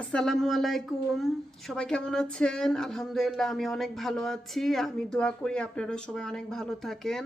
আসসালামু আলাইকুম। সবাই কেমন আছেন? আলহামদুলিল্লাহ, আমি অনেক ভালো আছি। আমি দোয়া করি আপনারা সবাই অনেক ভালো থাকেন।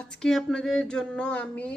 আজকে আপনাদের জন্য আমি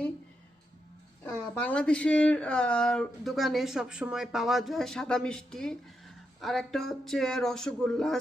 বাংলাদেশের দোকানে সব সময় পাওয়া যায় সাদা মিষ্টি। আর একটা হচ্ছে রসগোল্লা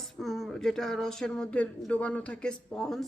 যেটা রসের মধ্যে ডোবানো থাকে, স্পঞ্জ।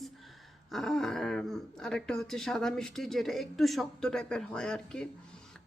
আর আরেকটা হচ্ছে সাদা মিষ্টি, যেটা একটু শক্ত টাইপের হয় আর কি।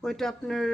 ওইটা আপনার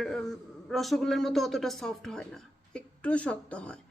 রসগোল্লার মতো অতটা সফট হয় না, একটু শক্ত হয়,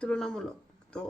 তুলনামূলক। তো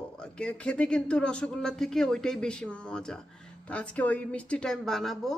খেতে কিন্তু রসগোল্লা থেকে ওইটাই বেশি মজা। তো আজকে ওই মিষ্টিটা আমি বানাবো,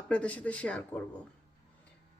আপনাদের সাথে শেয়ার করব।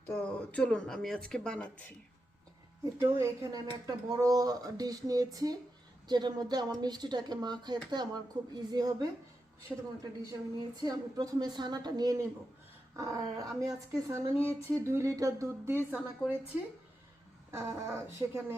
তো চলুন, আমি আজকে বানাচ্ছি। তো, এখানে আমি একটা বড় ডিশ নিয়েছি, যেটার মধ্যে আমার মিষ্টিটাকে মা খাইতে আমার খুব ইজি হবে। সেরকম একটা ডিশ আমি নিয়েছি। আমি প্রথমে ছানাটা নিয়ে নেব। আর আমি আজকে ছানা নিয়েছি দুই লিটার দুধ দিয়ে ছানা করেছি। সেখানে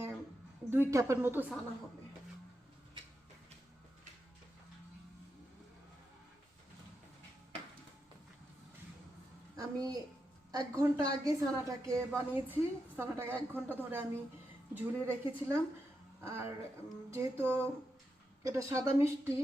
দুই কাপের মতো ছানা হবে। আমি এক ঘণ্টা আগে ছানাটাকে বানিয়েছি। ছানাটাকে এক ঘণ্টা ধরে আমি ঝুলিয়ে রেখেছিলাম। আর যেহেতু এটা সাদা মিষ্টি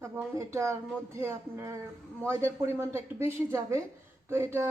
এবং এটার মধ্যে আপনার ময়দার পরিমাণটা একটু বেশি যাবে তো এটা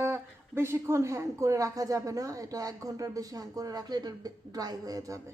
বেশিক্ষণ হ্যাং করে রাখা যাবে না। এটা এক ঘণ্টার বেশি হ্যাং করে রাখলে এটা ড্রাই হয়ে যাবে।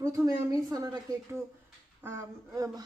প্রথমে আমি ছানাটাকে একটু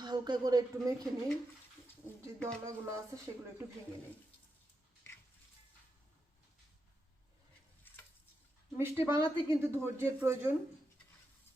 হালকা করে একটু মেখে নিই। যে দলাগুলো আছে সেগুলো একটু ভেঙে নিই। মিষ্টি বানাতে কিন্তু ধৈর্যের প্রয়োজন।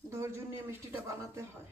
ধৈর্য নিয়ে মিষ্টিটা বানাতে হয়।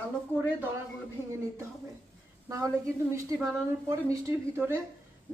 ভালো করে দড়াগুলো ভেঙে নিতে হবে। না হলে কিন্তু মিষ্টি বানানোর পরে মিষ্টির ভিতরে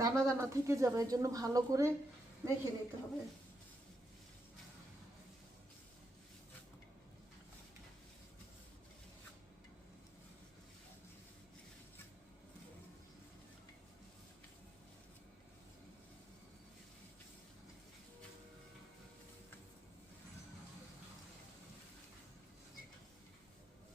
দানা দানা থেকে যাবে এর জন্য ভালো করে মেখে নিতে হবে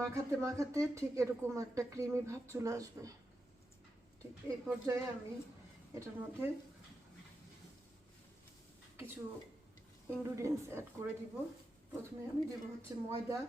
মাখাতে মাখাতে ঠিক এরকম একটা ক্রিমি ভাব চলে আসবে। ঠিক এই পর্যায়ে আমি এটার মধ্যে কিছু ইনগ্রিডিয়েন্টস অ্যাড করে দিব। প্রথমে আমি দেব হচ্ছে ময়দা।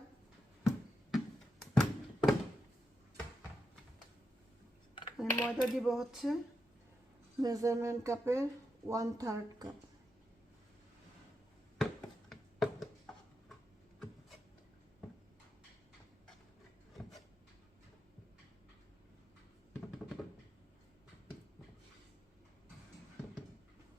ময়দা দিব হচ্ছে মেজারমেন্ট কাপের ওয়ান থার্ড কাপ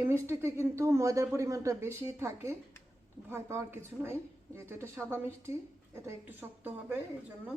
এই মিষ্টিতে কিন্তু ময়দার পরিমাণটা বেশি থাকে। ভয় পাওয়ার কিছু নাই। যেহেতু এটা সাদা মিষ্টি, এটা একটু শক্ত হবে এই জন্য।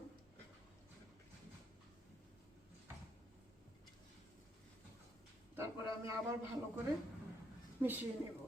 তারপরে আমি আবার ভালো করে মিশিয়ে নেব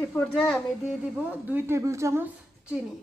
এই পর্যায়ে আমি দিয়ে দিব দুই টেবিল চামচ চিনি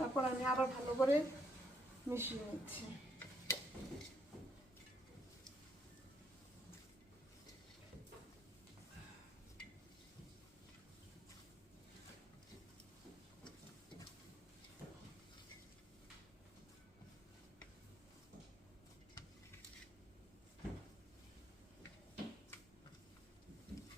তারপর আমি আবার ভালো করে মিশিয়ে নিচ্ছি।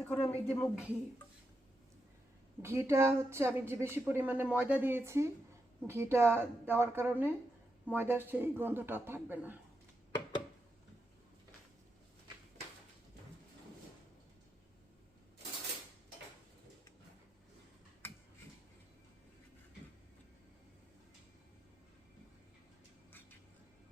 এখন আমি দেব ঘি। ঘিটা হচ্ছে, আমি যে বেশি পরিমাণে ময়দা দিয়েছি, ঘিটা দেওয়ার কারণে ময়দার সেই গন্ধটা থাকবে না।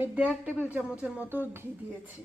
আমি দেড় টেবিল চামচের মতো ঘি দিয়েছি।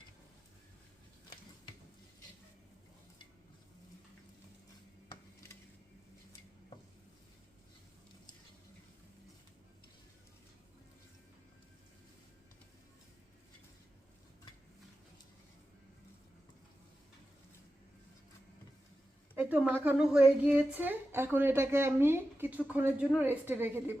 এই তো মাখানো হয়ে গিয়েছে। এখন এটাকে আমি কিছুক্ষণের জন্য রেস্টে রেখে দিব।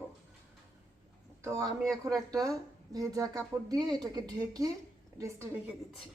তো আমি এখন একটা ভেজা কাপড় দিয়ে এটাকে ঢেকে রেস্টে রেখে দিচ্ছি।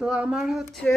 তো আমার হচ্ছে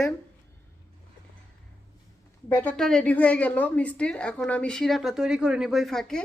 ব্যাটারটা রেডি হয়ে গেল মিষ্টির। এখন আমি শিরাটা তৈরি করে নেব ফাঁকে।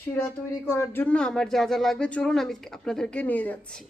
শিরা তৈরি করার জন্য আমার যা যা লাগবে, চলুন আমি আপনাদেরকে নিয়ে যাচ্ছি।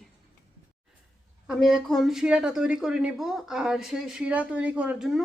আমি এখন শিরাটা তৈরি করে নিব আর সেই শিরা তৈরি করার জন্য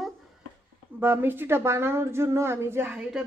বা মিষ্টিটা বানানোর জন্য আমি যে হাঁড়িটা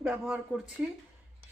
ব্যবহার করছি,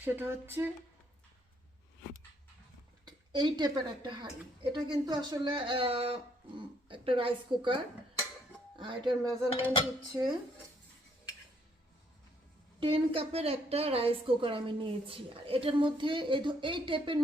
সেটা হচ্ছে এই টেপের একটা হাঁড়ি। এটা কিন্তু আসলে একটা রাইস কুকার। আর এটার মেজারমেন্ট হচ্ছে টেন কাপের একটা রাইস কুকার আমি নিয়েছি। আর এটার মধ্যে এই টাইপের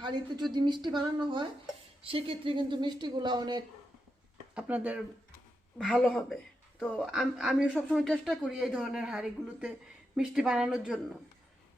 হাঁড়িতে যদি মিষ্টি বানানো হয় সেক্ষেত্রে কিন্তু মিষ্টিগুলো অনেক আপনাদের ভালো হবে। তো আম- আমিও সবসময় চেষ্টা করি এই ধরনের হাঁড়িগুলোতে মিষ্টি বানানোর জন্য।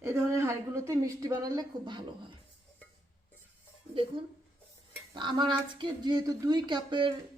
এই ধরনের হাঁড়িগুলোতে মিষ্টি বানালে খুব ভালো হয়। দেখুন আমার আজকে যেহেতু দুই কাপের,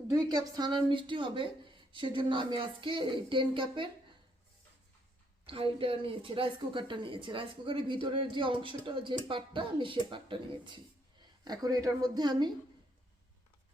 দুই কাপ ছানার মিষ্টি হবে, সেজন্য আমি আজকে এই টেন কাপের হাঁড়িটা নিয়েছি রাইস কুকারটা নিয়েছি। রাইস কুকারের ভিতরের যে অংশটা, যে পাটটা, আমি সে পাটটা নিয়েছি। এখন এটার মধ্যে আমি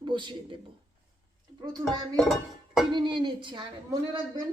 বসিয়ে দেব। প্রথমে আমি চিনি নিয়ে নিচ্ছি। আর মনে রাখবেন,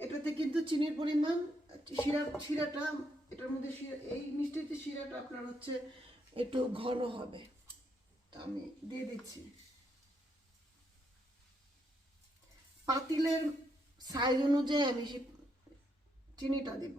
এটাতে কিন্তু চিনির পরিমাণ, শিরা, শিরাটা, এটার মধ্যে এই মিষ্টিতে শিরাটা আপনার হচ্ছে একটু ঘন হবে। তা আমি দিয়ে দিচ্ছি। পাতিলের সাইজ অনুযায়ী আমি চিনিটা দেব।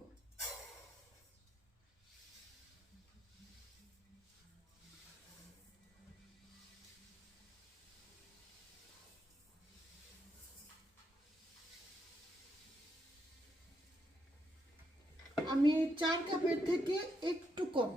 আমি চার কাপের থেকে একটু কম।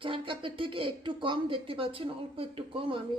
চার কাপের থেকে একটু কম, দেখতে পাচ্ছেন অল্প একটু কম আমি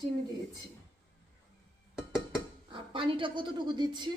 চিনি দিয়েছি। আর পানিটা কতটুকু দিচ্ছি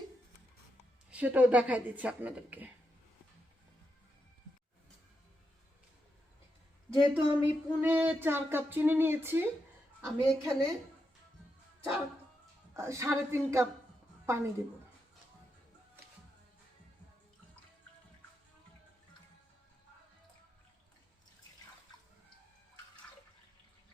সেটাও দেখাই দিচ্ছি আপনাদেরকে। যেহেতু আমি পুনে চার কাপ চিনি নিয়েছি, আমি এখানে চার সাড়ে তিন কাপ পানি দেব।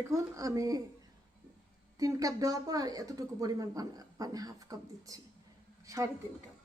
দেখুন আমি তিন কাপ দেওয়ার পর আর এতটুকু পরিমাণ পানি পানি হাফ কাপ দিচ্ছি, সাড়ে তিন কাপ।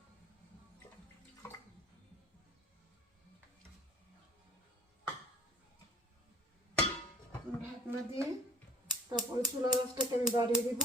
ঢাকনা দিয়ে তারপরে চুলা রাসটাকে আমি বাড়িয়ে দিব,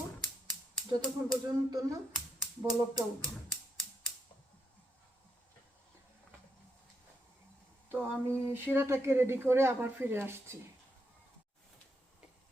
যতক্ষণ পর্যন্ত না বলকটা উঠে তো আমি শিরাটাকে রেডি করে আবার ফিরে আসছি।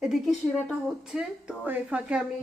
এদিকে শিরাটা হচ্ছে, তো এই ফাঁকে আমি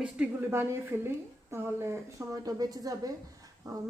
মিষ্টিগুলি বানিয়ে ফেলি, তাহলে সময়টা বেঁচে যাবে।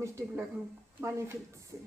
মিষ্টিগুলো এখন বানিয়ে ফেলতেছি।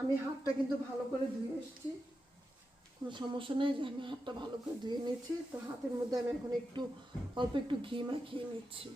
আমি হাতটা কিন্তু ভালো করে ধুয়ে এসেছি। কোনো সমস্যা নেই যে আমি হাতটা ভালো করে ধুয়ে নিয়েছি, তো হাতের মধ্যে আমি এখন একটু, অল্প একটু ঘি মাখিয়ে নিচ্ছি।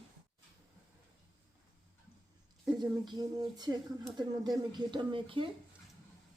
এই যে আমি ঘি নিয়েছি, এখন হাতের মধ্যে আমি ঘিটা মেখে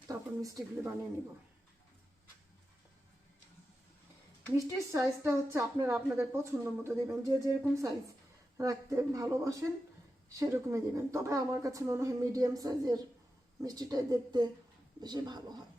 তারপর মিষ্টিগুলো বানিয়ে নেব। মিষ্টির সাইজটা হচ্ছে আপনারা আপনাদের পছন্দ মতো দেবেন। যে যেরকম সাইজ রাখতে ভালোবাসেন, সেরকমই দেবেন। তবে আমার কাছে মনে হয় মিডিয়াম সাইজের মিষ্টিটাই দেখতে বেশি ভালো হয়।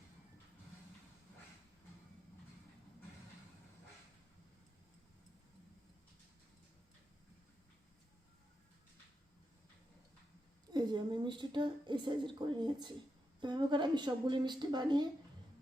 এই যে আমি মিষ্টিটা এই সাইজের করে নিয়েছি। এভাবে করে আমি সবগুলি মিষ্টি বানিয়ে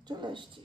চলে আসছি।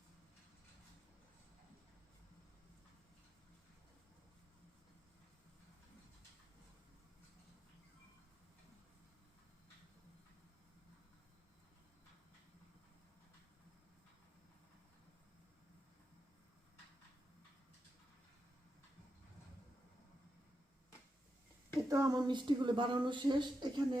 তো আমার মিষ্টিগুলো বানানো শেষ। এখানে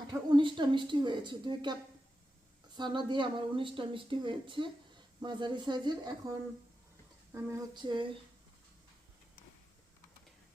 আঠা উনিশটা মিষ্টি হয়েছে। দুই কাপ সানা দিয়ে আমার উনিশটা মিষ্টি হয়েছে, মাঝারি সাইজের। এখন আমি হচ্ছে,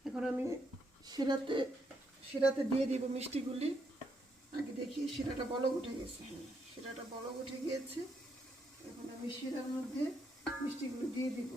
এখন আমি শিরাতে শিরাতে দিয়ে দিব মিষ্টিগুলি। আগে দেখি, শিরাটা বলক উঠে গেছে। হ্যাঁ শিরাটা বলক উঠে গিয়েছে। এখন আমি শিরার মধ্যে মিষ্টিগুলো দিয়ে দিব।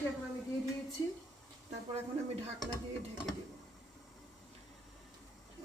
মিষ্টি এখন আমি দিয়ে দিয়েছি। তারপর এখন আমি ঢাকনা দিয়ে ঢেকে দেব।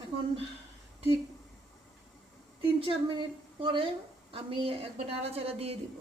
এখন ঠিক তিন চার মিনিট পরে আমি একবার নাড়াচাড়া দিয়ে দিব।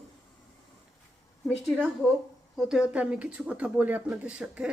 মিষ্টিটা হোক, হতে হতে আমি কিছু কথা বলি আপনাদের সাথে।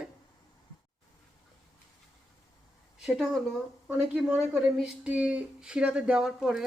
সেটা হলো, অনেকেই মনে করে মিষ্টি শিরাতে দেওয়ার পরে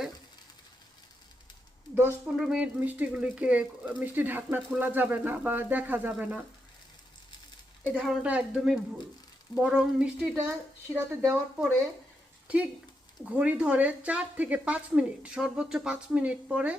দশ পনেরো মিনিট মিষ্টিগুলিকে, মিষ্টি ঢাকনা খোলা যাবে না বা দেখা যাবে না। এই ধারণাটা একদমই ভুল। বরং মিষ্টিটা শিরাতে দেওয়ার পরে ঠিক ঘড়ি ধরে চার থেকে পাঁচ মিনিট, সর্বোচ্চ পাঁচ মিনিট পরে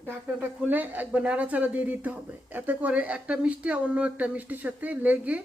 ঢাকনাটা খুলে একবার নাড়াচাড়া দিয়ে দিতে হবে। এতে করে একটা মিষ্টি আর অন্য একটা মিষ্টির সাথে লেগে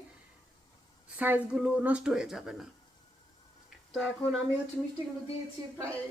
সাইজগুলো নষ্ট হয়ে যাবে না। তো এখন আমি হচ্ছে মিষ্টিগুলো দিয়েছি প্রায়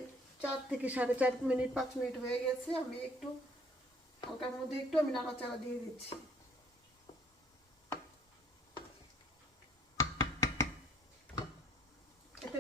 চার থেকে সাড়ে চার মিনিট, পাঁচ মিনিট হয়ে গেছে। আমি একটু হালকার মধ্যে একটু আমি নাড়াচাড়া দিয়ে দিচ্ছি।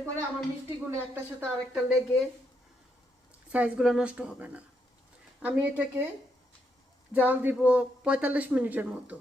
করে আমার মিষ্টিগুলো একটার সাথে আরেকটা লেগে সাইজগুলো নষ্ট হবে না। আমি এটাকে জাল দিব পঁয়তাল্লিশ মিনিটের মতো।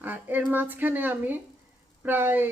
আর এর মাঝখানে আমি প্রায়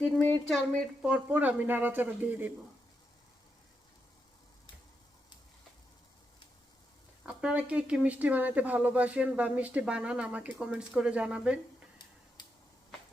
তিন মিনিট, চার মিনিট পর পর আমি নাড়াচাড়া দিয়ে দেব। আপনারা কে কি মিষ্টি বানাতে ভালোবাসেন বা মিষ্টি বানান আমাকে কমেন্টস করে জানাবেন।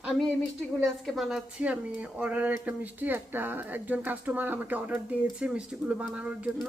আমি এই মিষ্টিগুলো আজকে বানাচ্ছি। আমি অর্ডারের একটা মিষ্টি, একটা একজন কাস্টমার আমাকে অর্ডার দিয়েছে মিষ্টিগুলো বানানোর জন্য।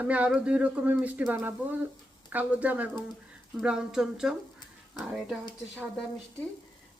আমি আরও দুই রকমের মিষ্টি বানাবো, কালো জাম এবং ব্রাউন চমচম। আর এটা হচ্ছে সাদা মিষ্টি।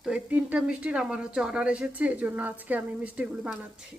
তো এই তিনটা মিষ্টির আমার হচ্ছে অর্ডার এসেছে এই জন্য আজকে আমি মিষ্টিগুলো বানাচ্ছি।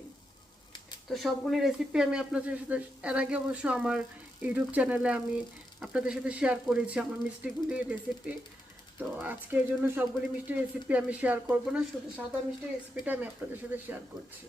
তো সবগুলি রেসিপি আমি আপনাদের সাথে, এর আগে অবশ্য আমার ইউটিউব চ্যানেলে আমি আপনাদের সাথে শেয়ার করেছি আমার মিষ্টিগুলির রেসিপি তো আজকে এই জন্য সবগুলি মিষ্টির রেসিপি আমি শেয়ার করব না, শুধু সাদা মিষ্টির রেসিপিটা আমি আপনাদের সাথে শেয়ার করছি।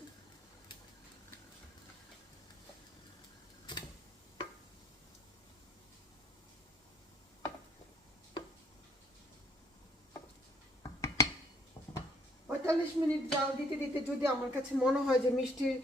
পঁয়তাল্লিশ মিনিট জাল দিতে দিতে যদি আমার কাছে মনে হয় যে মিষ্টির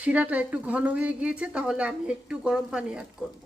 শিরাটা একটু ঘন হয়ে গিয়েছে, তাহলে আমি একটু গরম পানি অ্যাড করব।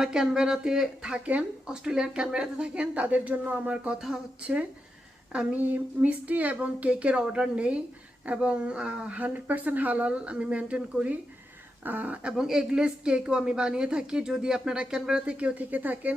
যারা ক্যানবেরাতে থাকেন, অস্ট্রেলিয়ার ক্যানবেরাতে থাকেন, তাদের জন্য আমার কথা হচ্ছে, আমি মিষ্টি এবং কেকের অর্ডার নেই এবং হান্ড্রেড পার্সেন্ট হালাল আমি মেনটেন করি। এবং এগলেস কেকও আমি বানিয়ে থাকি। যদি আপনারা ক্যানবেরাতে কেউ থেকে থাকেন,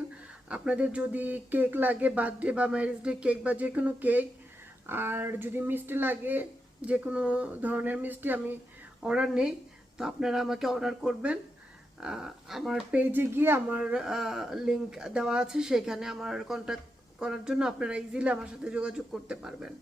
আপনাদের যদি কেক লাগে বার্থডে বা ম্যারেজ ডে কেক বা যে কোনো কেক, আর যদি মিষ্টি লাগে যে কোনো ধরনের মিষ্টি আমি অর্ডার নেই, তো আপনারা আমাকে অর্ডার করবেন। আমার পেজে গিয়ে আমার লিংক দেওয়া আছে, সেখানে আমার কন্ট্যাক্ট করার জন্য আপনারা ইজিলি আমার সাথে যোগাযোগ করতে পারবেন।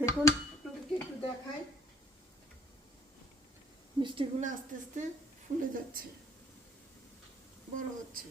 দেখুন, আপনাদেরকে একটু দেখাই। মিষ্টিগুলো আস্তে আস্তে ফুলে যাচ্ছে, বড় হচ্ছে।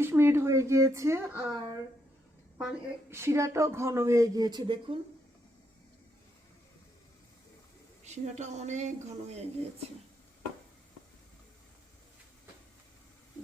তিরিশ মিনিট হয়ে গিয়েছে আর শিরাটাও ঘন হয়ে গিয়েছে, দেখুন। শিরাটা অনেক ঘন হয়ে গিয়েছে।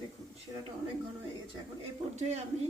দেখুন, শিরাটা অনেক ঘন হয়ে গেছে এখন এই পর্যায়ে আমি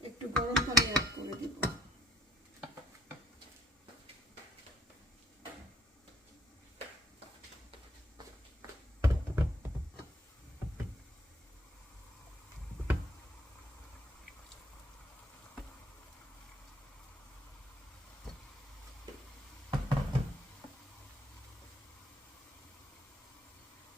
একটু গরম পানি অ্যাড করে দিব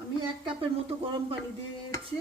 আমি এক কাপের মতো গরম পানি দিয়ে নিয়েছি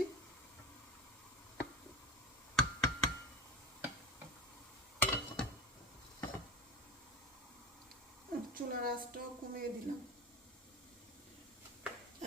চুলার আঁচটাও কমিয়ে দিলাম।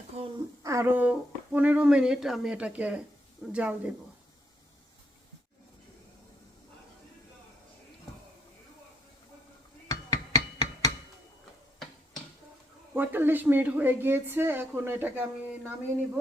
এখন আরও পনেরো মিনিট আমি এটাকে জাল দেব। পঁয়তাল্লিশ মিনিট হয়ে গিয়েছে, এখন এটাকে আমি নামিয়ে নিব।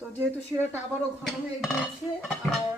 তো যেহেতু শিরাটা আবারও ঘন হয়ে গিয়েছে, আর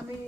আমি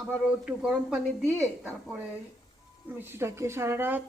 আবারও একটু গরম পানি দিয়ে তারপরে মিষ্টিটাকে সারা রাত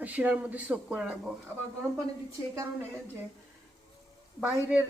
শিরার মধ্যে সোক করে রাখব। আবার গরম পানি দিচ্ছি এই কারণে যে বাইরের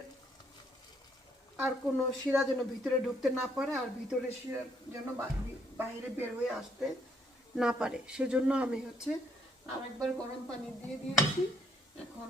আর কোনো শিরা যেন ভিতরে ঢুকতে না পারে, আর ভিতরে শিরা যেন বাইরে বের হয়ে আসতে না পারে। সেজন্য আমি হচ্ছে আরেকবার গরম পানি দিয়ে দিয়েছি। এখন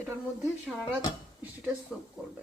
এটার মধ্যে সারা রাত মিষ্টিটা সোপ করবে।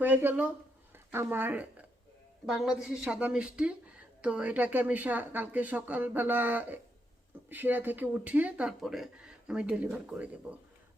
হয়ে গেল আমার বাংলাদেশি সাদা মিষ্টি। তো এটাকে আমি কালকে সকালবেলা শিরা থেকে উঠিয়ে তারপরে আমি ডেলিভার করে দেব।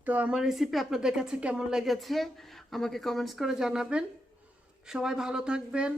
তো আমার রেসিপি আপনাদের কাছে কেমন লেগেছে আমাকে কমেন্টস করে জানাবেন। সবাই ভালো থাকবেন।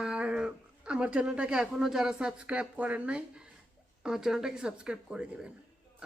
আর আমার চ্যানেলটাকে এখনও যারা সাবস্ক্রাইব করেন নাই আমার চ্যানেলটাকে সাবস্ক্রাইব করে দেবেন।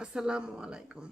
আসসালামু আলাইকুম।